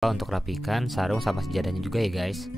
untuk rapikan sarung sama sejadahnya juga ya guys.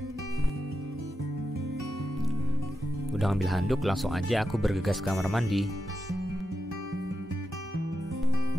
Udah ngambil handuk langsung aja aku bergegas ke kamar mandi.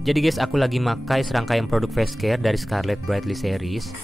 Jadi guys aku lagi makai serangkaian produk face care dari Scarlett Brightly series.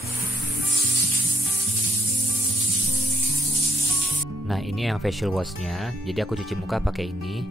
Nah ini yang facial washnya. Jadi aku cuci muka pakai ini.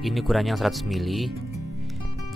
Ini ukurannya 100 ml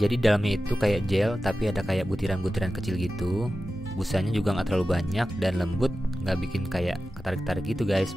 jadi dalamnya itu kayak gel tapi ada kayak butiran-butiran kecil gitu busanya juga nggak terlalu banyak dan lembut nggak bikin kayak ketarik-tarik gitu guys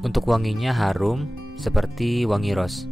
untuk wanginya harum seperti wangi rose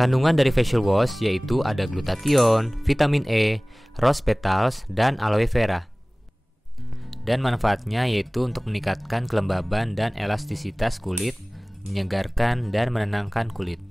Kandungan dari facial wash yaitu ada glutathione, vitamin E, rose petals, dan aloe vera. Dan manfaatnya yaitu untuk meningkatkan kelembaban dan elastisitas kulit, menyegarkan dan menenangkan kulit.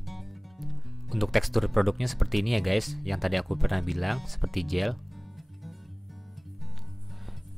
Untuk tekstur produknya seperti ini ya guys, yang tadi aku pernah bilang seperti gel.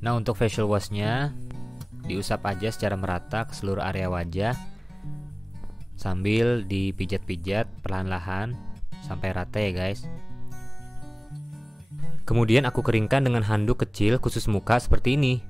Nah untuk facial washnya diusap aja secara merata ke seluruh area wajah sambil dipijat-pijat perlahan-lahan sampai rata ya guys. Kemudian aku keringkan dengan handuk kecil khusus muka seperti ini.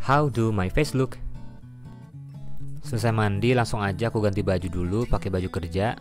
How do my face look? Selesai mandi langsung aja aku ganti baju dulu pakai baju kerja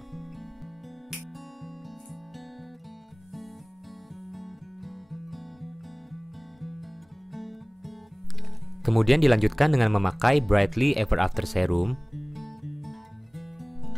Kemudian dilanjutkan dengan memakai Brightly Ever After Serum.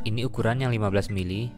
Ini ukuran yang 15 ml.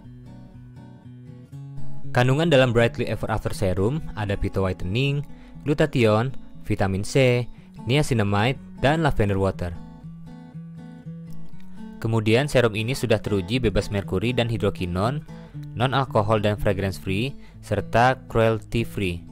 Kandungan dalam Brightly Ever After Serum ada pito whitening, glutathione, vitamin C, niacinamide, dan lavender water. Kemudian serum ini sudah teruji bebas merkuri dan hidrokinon, non-alkohol dan fragrance free, serta cruelty free.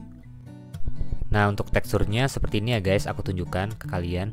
Nah untuk teksturnya seperti ini ya guys. Aku tunjukkan ke kalian.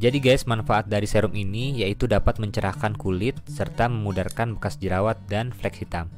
Jadi guys manfaat dari serum ini yaitu dapat mencerahkan kulit serta memudarkan bekas jerawat dan flek hitam.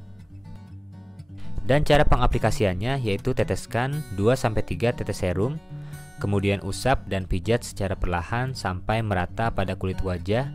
Dan cara pengaplikasiannya yaitu teteskan 2-3 tetes serum Kemudian usap dan pijat secara perlahan sampai merata pada kulit wajah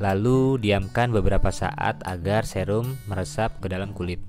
Lalu diamkan beberapa saat agar serum meresap ke dalam kulit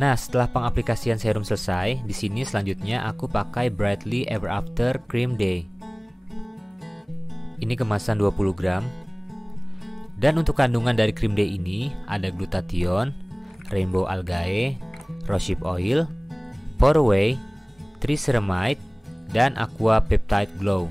Nah, setelah pengaplikasian serum selesai, di sini selanjutnya aku pakai Brightly Ever After Cream Day. Ini kemasan 20 gram. Dan untuk kandungan dari cream day ini ada glutathione, rainbow algae, rosehip oil, poreway, triceramide, dan aqua peptide glow.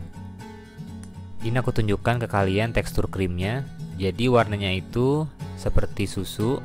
Ini aku tunjukkan ke kalian tekstur krimnya. Jadi warnanya itu seperti susu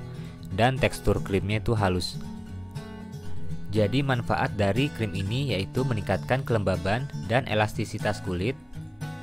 dan tekstur krimnya itu halus. Jadi manfaat dari krim ini yaitu meningkatkan kelembaban dan elastisitas kulit,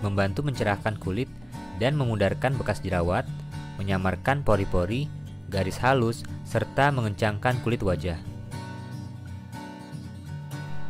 membantu mencerahkan kulit dan memudarkan bekas jerawat, menyamarkan pori-pori, garis halus, serta mengencangkan kulit wajah.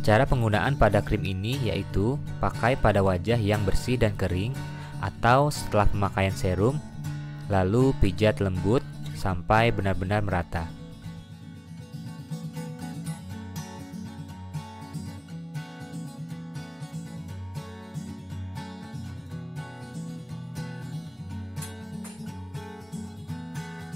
Cara penggunaan pada krim ini yaitu pakai pada wajah yang bersih dan kering atau setelah pemakaian serum, lalu pijat lembut sampai benar-benar merata.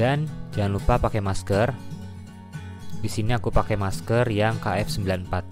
Dan jangan lupa pakai masker. Di sini aku pakai masker yang KF94.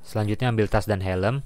Selanjutnya ambil tas dan helm.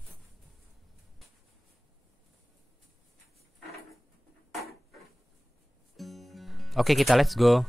Oke, kita let's go.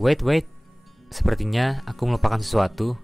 Wait, wait. Sepertinya aku melupakan sesuatu.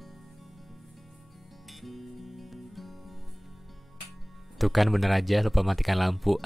Tuh kan bener aja lupa matikan lampu.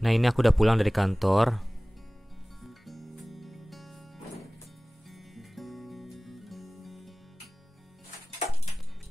nah ini aku udah pulang dari kantor.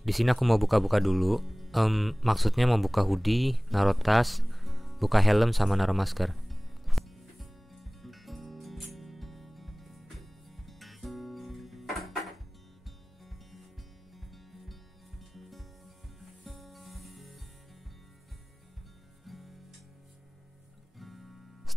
Di sini aku mau buka-buka dulu. Um, maksudnya mau buka hoodie, naruh tas, buka helm sama naruh masker.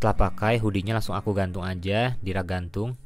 Setelah pakai hoodie-nya langsung aku gantung aja di rak gantung.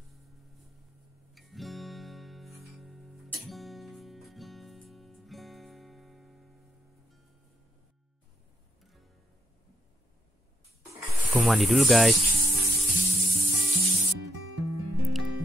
Aku mandi dulu guys.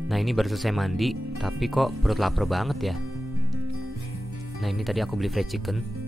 Nah ini baru selesai mandi, tapi kok perut lapar banget ya. Nah ini tadi aku beli fried chicken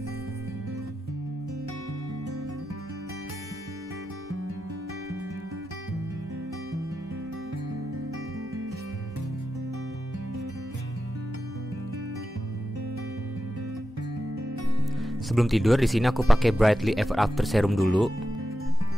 Sebelum tidur di sini aku pakai Brightly Ever After Serum dulu.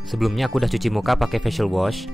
Sebelumnya aku udah cuci muka pakai facial wash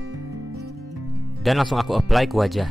dan langsung aku apply ke wajah.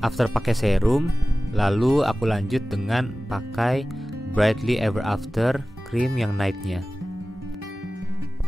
After pakai serum, lalu aku lanjut dengan pakai Brightly Ever After krim yang nightnya.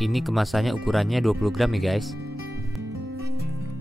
Ini kemasannya ukurannya 20 gram ya guys.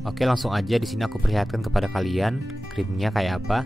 Oke langsung aja di sini aku perlihatkan kepada kalian krimnya kayak apa.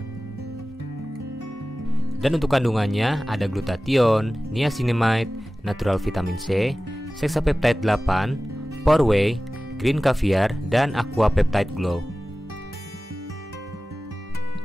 Dan untuk kandungannya ada glutathione, niacinamide, natural vitamin C, sexapeptide 8, porway, green caviar, dan aqua peptide glow.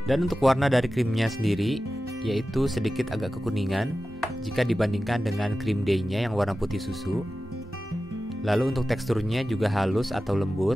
Dan untuk warna dari krimnya sendiri yaitu sedikit agak kekuningan jika dibandingkan dengan krim day-nya yang warna putih susu. Lalu untuk teksturnya juga halus atau lembut.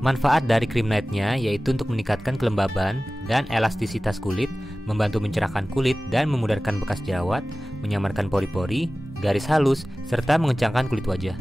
Manfaat dari krim nightnya yaitu untuk meningkatkan kelembaban dan elastisitas kulit, membantu mencerahkan kulit dan memudahkan bekas jerawat, menyamarkan pori-pori, garis halus, serta mengencangkan kulit wajah.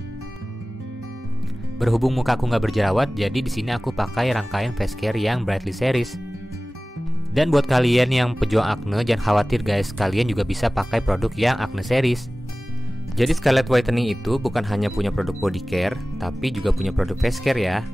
Berhubung muka aku nggak berjerawat, jadi di sini aku pakai rangkaian face care yang Brightly Series. Dan buat kalian yang pejuang acne, jangan khawatir guys, kalian juga bisa pakai produk yang acne series. Jadi Scarlett Whitening itu bukan hanya punya produk body care, tapi juga punya produk face care ya.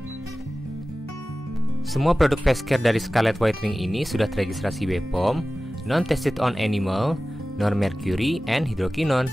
Semua produk face care dari Scarlett Whitening ini sudah teregistrasi BPOM, non-tested on animal, non-mercury, and hydroquinone.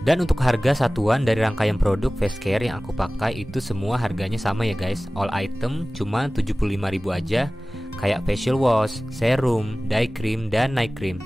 Dan untuk harga satuan dari rangkaian produk face care yang aku pakai itu semua harganya sama ya guys All item cuma 75.000 aja Kayak facial wash, serum, day cream, dan night cream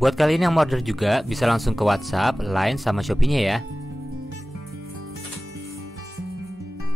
Buat kalian yang mau order juga bisa langsung ke whatsapp, line, sama shopee-nya ya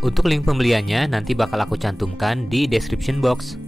Untuk link pembeliannya nanti bakal aku cantumkan di description box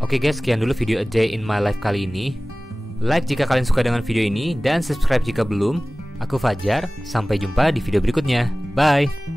Oke guys, sekian dulu video A Day in My Life kali ini Like jika kalian suka dengan video ini dan subscribe jika belum. Aku Fajar, sampai jumpa di video berikutnya. Bye.